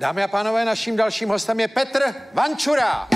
Dámy a pánové, naším dalším hostem je Petr Vančura.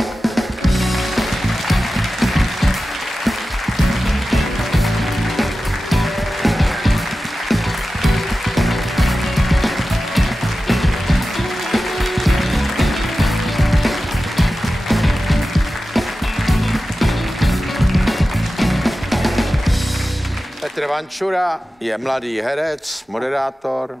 Petr Vančura je mladý herec, moderátor,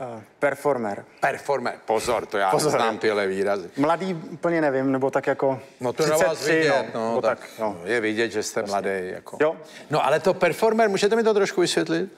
Uh, performer. performer. Pozor, to já Pozor. znám tyhle výrazy. Mladý úplně nevím, nebo tak jako No to na vás 33, vidět, no, no, tak, tak, no. je vidět, že jste mladý. Jako. Jo. No ale to performer, můžete mi to trošku vysvětlit?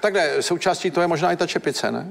Takhle, součástí to je možná i ta čepice, ne?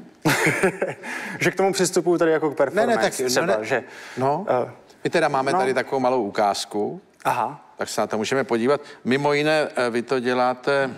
že k tomu přistupuju tady jako k Ne, performance. ne, tak třeba, no, ne. že... No, eh, my teda máme no. tady takovou malou ukázku, Aha, tak se na to můžeme podívat. Mimo jiné, eh, vy to děláte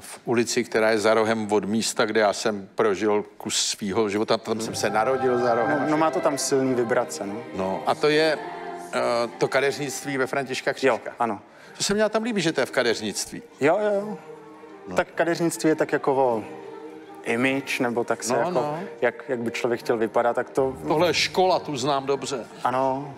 v ulici, která je za rohem od místa, kde já jsem prožil kus svého života, tam jsem se narodil za rohem. no, no má to tam silný vibrace, no. No, a to je eh, to kadeřnictví ve Františka Jo, Křížka. ano. To se mě tam líbí, že to je v kadeřnictví. Jo, jo, jo. No. Tak kadeřnictví je tak jako o image, nebo tak se No, jako, no. Jak, jak by člověk chtěl vypadat, tak to, Tohle je škola, tu znám dobře. ano,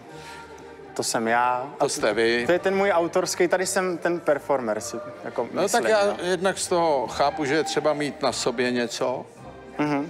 to jsem já. To jste vy. To je ten můj autorský, tady jsem ten performer, si jako No myslím, tak já no. jednak z toho chápu, že je třeba mít na sobě něco, mm-hmm.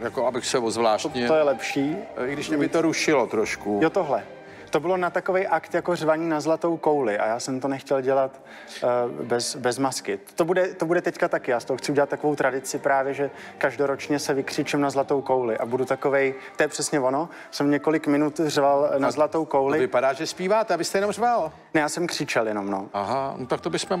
jako abych se ozvláštnil. Mhm. To je lepší. I když mě by to rušilo trošku. Jo, tohle. To bylo na takový akt jako řvaní na zlatou kouli a já jsem to nechtěl dělat uh, bez, bez masky. To bude, to bude teďka taky. Já z toho chci udělat takovou tradici právě, že každoročně se vykřičím na zlatou kouli a budu takovej, to je přesně ono, jsem několik minut řval na zlatou To kouli. vypadá, že zpíváte, abyste jenom řval. Ne, já jsem křičel jenom, no. Aha, no tak to bychom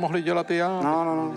mohli dělat i já. No, no, no.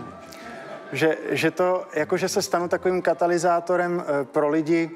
Že, že to, jako že se stanu takovým katalyzátorem eh, pro lidi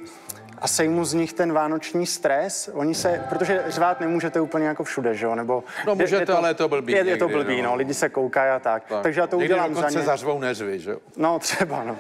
a sejmu z nich ten vánoční stres. Oni se, protože řvát nemůžete úplně jako všude, že jo? Nebo No, můžete, ale je to blbý Je, je to někdy, blbý, no. no. Lidi se koukají a tak. tak. Takže já to Někdy udělám za ně. zařvou neřvy, že jo? No, třeba, no.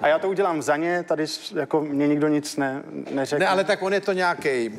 A já to udělám za ně, tady jako mě nikdo nic ne, neřekne. Ne, ale tak on je to nějaký,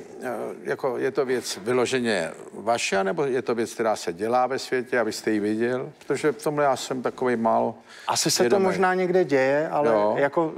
jako je to věc vyloženě vaše, nebo je to věc, která se dělá ve světě, abyste ji viděl? Protože v tomhle já jsem takový málo Asi se to vědomý. možná někde děje, ale Jo. jako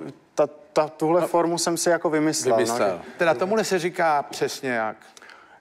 ta, tuhle no, formu jsem si jako vymyslel. No, vymyslel. že- Teda tomuhle se říká přesně jak.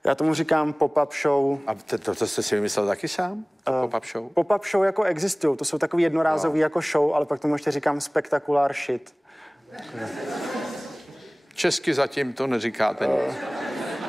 já tomu říkám pop-up show. A to, to, to jste si vymyslel taky sám? To pop-up show? Pop-up show jako existují, to jsou takový jednorázový No. jako show, ale pak tomu ještě říkám spektakulár shit. Česky zatím to neříkáte nic.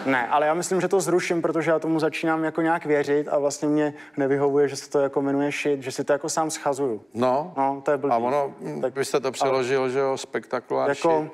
Ne, ale já myslím, že to zruším, protože já tomu začínám jako nějak věřit a vlastně mě nevyhovuje, že se to jako jmenuje shit, že si to jako sám schazuju. No, No, to je blbý. a ono, tak, Tak- byste to přeložil, že jo, spektakulár Jako, uh,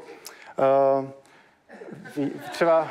třeba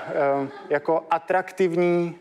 uh, jako atraktivní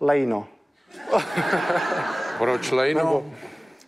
lejno. Proč lejno? Nebo,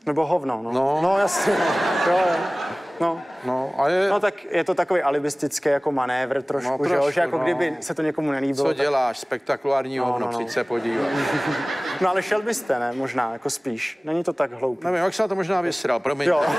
nebo hovno, no. No. no jasně, no. Jo, jo. No. No, a je, No tak je to takový alibistický jako manévr trošku, No, že, jo? trošku, že jako no. kdyby se to někomu nelíbilo. co tak- děláš? Spektakulární hovno, no, no. přijď se podívat. No ale šel byste, ne? Možná, jako spíš. Není to tak hloupý. Nevím, jak se na to možná vysral, promiň. Jo.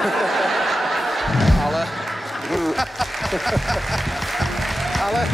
Ale... ale...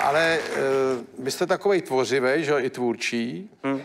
Ale uh, vy jste takový tvořivý, že i tvůrčí, hmm.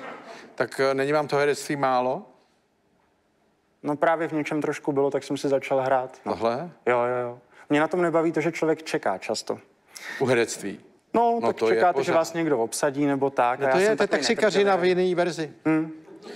tak uh, není vám to herectví málo? No právě v něčem trošku bylo, tak jsem si začal hrát. No. Tohle? Jo, jo, jo. Mě na tom nebaví to, že člověk čeká často. U herectví. No, No, tak to čekáte, že vás někdo obsadí nebo tak. No a to já je, jsem to je taxikařina v netrpělivý. jiné verzi.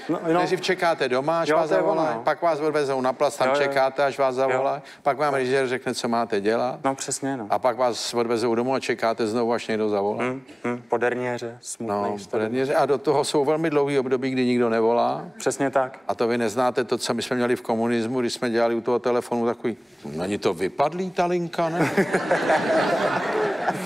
No, no, Nejdřív čekáte doma, až Jo, vás zavolají, no. pak vás odvezou na plac, tam Jo, čekáte, až vás zavolají, pak vám režisér řekne, co máte dělat, no přesně, no. a pak vás odvezou domů a čekáte znovu, až někdo zavolá. Hm, hm, po derniéře, smutný No, poradně, a do toho jsou velmi dlouhý období, kdy nikdo nevolá. Přesně tak. A to vy neznáte to, co my jsme měli v komunismu, když jsme dělali u toho telefonu takový, není to vypadlý ta linka, ne?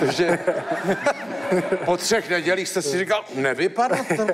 Takže po třech nedělích jste si říkal, nevypadlo to?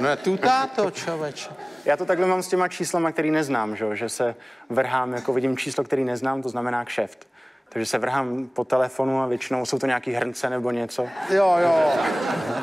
Ne, tutá to, čověče. Já to takhle mám s těma číslama, který neznám, že, jo? že se vrhám, jako vidím číslo, který neznám, to znamená kšeft. Takže se vrhám po telefonu a většinou jsou to nějaký hrnce nebo něco. Jo, jo.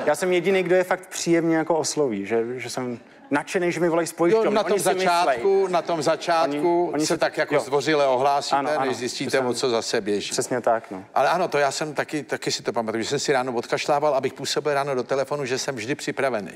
Já jsem jediný, kdo je fakt příjemně jako osloví, že, že jsem nadšený, že mi volají z Jo, pojišťovny. na tom Oni začátku, myslej. na tom začátku Oni- oni se tak jako jo. zdvořile ohlásíte, Ano, ano, než zjistíte, o co zase běží. Přesně tak, no. Ale ano, to já jsem taky, taky si to pamatuju, že jsem si ráno odkašlával, abych působil ráno do telefonu, že jsem vždy připravený.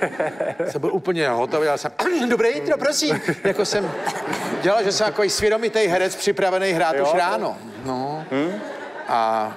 jsem byl úplně hotový, já jsem, dobré jitro, prosím. jako jsem dělal, že jsem jako svědomitý herec připravený hrát Jo, už ráno. No. A, a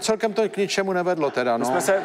celkem to k ničemu nevedlo teda, no. Jsme se,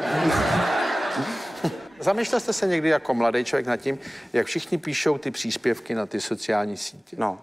Zamýšlel jste se někdy jako mladý člověk nad tím, jak všichni píšou ty příspěvky na ty sociální sítě? no,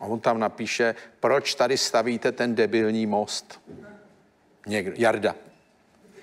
A on tam napíše, proč tady stavíte ten debilní most? Někdo, Jarda.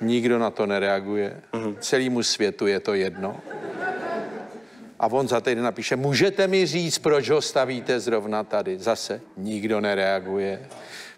Nikdo na to nereaguje. Mm-hmm. Celému světu je to jedno. A on za týden napíše, můžete mi říct, proč ho stavíte zrovna tady? Zase nikdo nereaguje.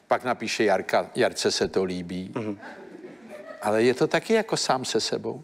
Pak napíše Jarka, Jarce se to líbí. Mm-hmm. Ale je to taky jako sám se sebou.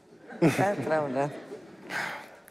To je pravda.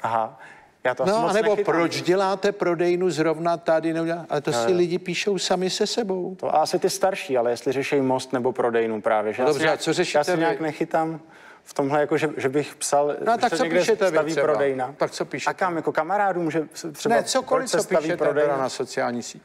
aha, já to No, anebo nechytám. proč děláte prodejnu zrovna tady? Neudělá... Ale to si lidi píšou sami se sebou. To asi ty starší, ale jestli řeší most nebo prodejnu právě. Že No já dobře, nějak- co řešíte Já se vy? nějak nechytám v tomhle, jako že, že bych psal, No tak co někde píšete vy staví třeba? prodejna. Tak co píšete? A kam, jako kamarádům, že třeba Ne, cokoliv, co staví píšete prodejna? na sociální síť.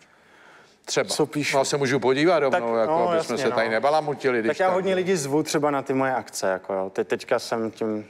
Třeba. Co píšu? No, se můžu podívat rovnou, Tak, jako, no, aby jasně, jsme se tady no. nebalamutili. když Tak já hodně lidí zvu třeba na ty moje akce, jako jo. Teď, teďka jsem tím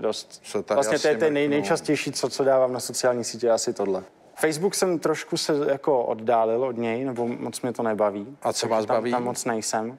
dost... Co tady vlastně to je to nej, mrknu. nejčastější, co, co dávám na sociální sítě, asi tohle. Facebook jsem trošku se jako oddálil od něj, nebo moc mě to nebaví. A co vás tam, baví? Tam moc nejsem. Uh,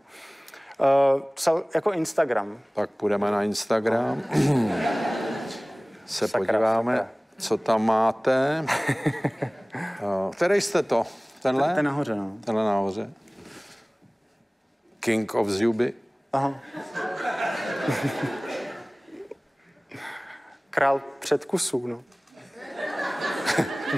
psal jako Instagram. Tak půjdeme na Instagram. se Sakra, podíváme, sakra. co tam máte. Eh, Který jste to? Tenhle? Ten nahoře, no. Tenhle nahoře. King of Zuby. Aha. Král předkusů, no.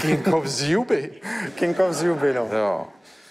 King of Zuby. King of Zuby, no. Jo.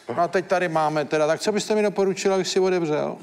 No a teď tady máme teda, tak co byste mi doporučil, abych si odevřel?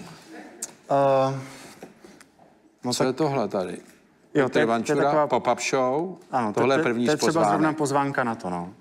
Uh, no Co je tohle tady? jo, to je, to je taková... pop-up show. Ano, Tohle to, je první to je třeba zrovna pozvánek. pozvánka na to, no.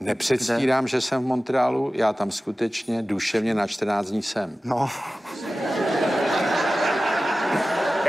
Nepředstírám, že jsem v Montrealu, já tam skutečně duševně na 14 dní jsem. No.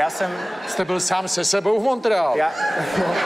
Já jsem, Jste byl sám se sebou v Montrealu? já,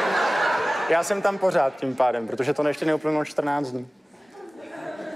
já jsem tam pořád tím pádem, protože to ještě neuplynulo 14 dní.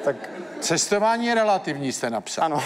Tak Cestování je relativní, jste napsal. ano.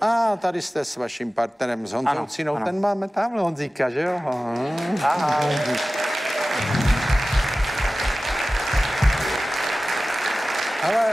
A tady jste s vaším partnerem, s Honzou Ano, Cinou, ano. ten máme tamhle Honzíka, že jo? Aha. Aha. Ale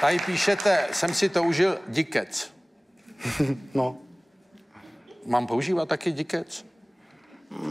tady píšete, jsem si to užil, dikec. No. Mám používat taky dikec?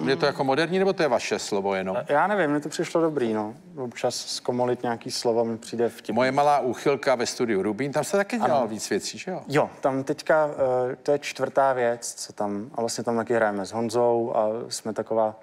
Je to jako moderní, nebo to je vaše slovo jenom? Já nevím, mně to přišlo dobrý, no. Občas zkomolit nějaký slova mi přijde vtip. Moje malá úchylka ve studiu Rubín, tam jste taky dělal víc věcí, že jo? Jo, tam teďka, eh, to je čtvrtá věc, co tam, a vlastně tam taky hrajeme s Honzou a jsme taková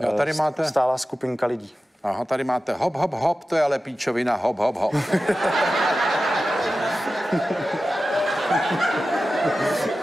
Jo, tady eh, máte- stálá skupinka lidí. Aha, tady máte hop, hop, hop, to je ale píčovina, hop, hop, hop.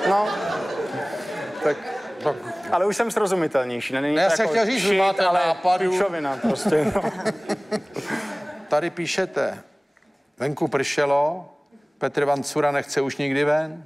No, tak, tak ale už jsem srozumitelnější. Není Ne, já jsem jako chtěl říct, že máte ale nápadů. píčovina prostě, no. tady píšete, venku pršelo, Petr Vancura nechce už nikdy ven.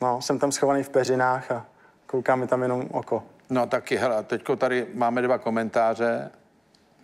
no. jsem tam schovaný v peřinách a kouká mi tam jenom oko. No taky, hele, teďko tady máme dva komentáře.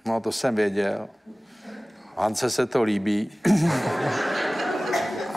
No, to jsem věděl. Hance se to líbí.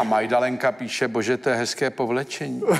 A Majdalenka píše, bože, to je hezké povlečení.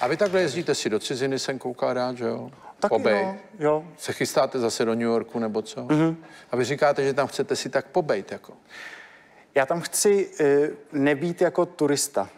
A vy takhle jezdíte si do ciziny, jsem koukal rád, že jo? Taky Pobej. no, jo. Se chystáte zase do New Yorku nebo co? Mm-hmm. A vy říkáte, že tam chcete si tak pobejt, jako. Já tam chci uh, nebýt jako turista.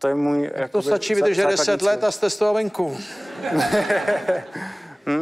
To je můj... To jakoby stačí za- vydržet základní 10 let a jste z toho venku.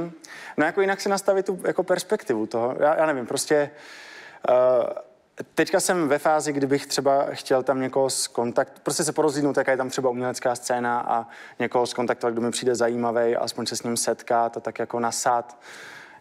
No jako jinak si nastavit tu jako perspektivu toho. Já, já nevím, prostě uh, teďka jsem ve fázi, kdybych třeba chtěl tam někoho skontakt, prostě se porozlídnout, jaká je tam třeba umělecká scéna a někoho skontaktovat, kdo mi přijde zajímavý, aspoň se s ním setkat a tak jako nasát.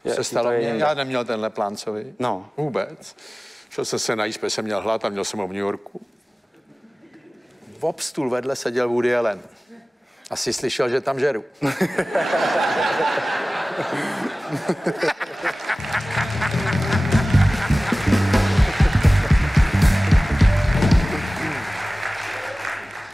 Se jaký stalo to je já neměl tenhle plán, co vy. No. Vůbec. Šel jsem se najíst, protože jsem měl hlad a měl jsem ho v New Yorku. V stůl vedle seděl Woody Allen. Asi slyšel, že tam žeru.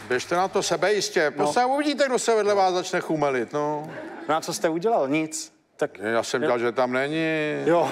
Běžte na to sebejistě. No. Prostě no. uvidíte, kdo se vedle vás začne chumelit, no. No a co jste udělal? Nic. Tak... Já jsem dělal, že tam není. Jo.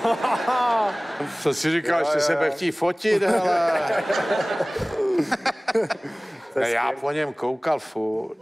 Co si říkáš, že sebe chtí fotit, hele. Ne, já po něm koukal furt.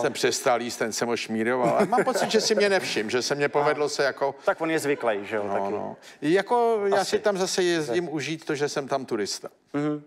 Jsem přestal jíst, ten jsem ho šmíroval. Ale mám pocit, že si mě nevšim, že se mě povedlo se jako... tak on je zvyklý, že jo? No, taky. no. Jako já Asi. si tam zase jezdím užít to, že jsem tam turista. Mm-hmm.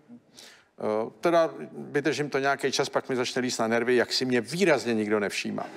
Teda vydržím to nějaký čas, pak mi začne líst na nervy, jak si mě výrazně nikdo nevšímá.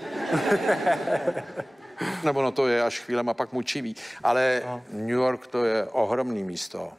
Nebo no to je až chvílema pak mučivý. Ale New York to je ohromný místo.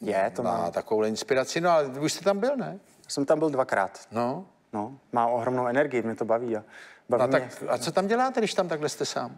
Je, to má. Má takovou inspiraci. No ale už jste tam byl, ne? Jsem tam byl dvakrát. No. No, má ohromnou energii, mě to baví. A, baví A, mě. tak, a co tam děláte, když tam takhle jste sám?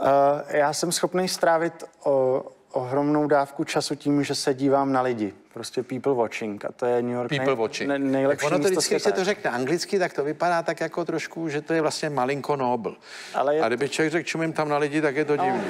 Uh, já jsem schopný strávit o, ohromnou dávku času tím, že se dívám na lidi. Prostě people watching. A to je New York People watching. Ne, nejlepší ono to vždycky, když se to řekne anglicky, tak to vypadá tak jako trošku, že to je vlastně malinko nobl. Ale je- A kdyby člověk řekl, čumím tam na lidi, tak je to divný.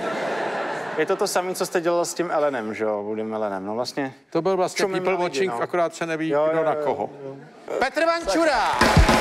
Je to to samé, co jste dělal s tím Elenem, že jo? Budem Elenem. No vlastně... To byl vlastně people watching, no. akorát se neví, jo, kdo jo, na koho. Jo, jo. Petr Vančura! Tak.